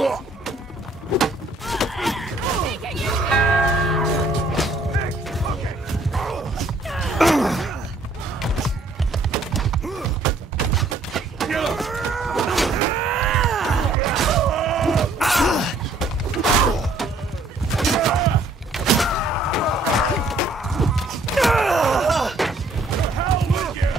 Oh!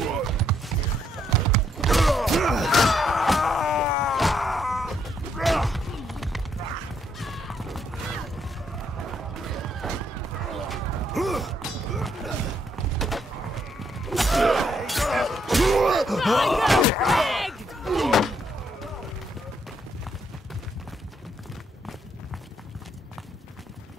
Whoa.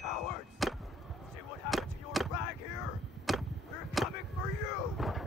Cowards! See what happened to your rag here? We're coming for you!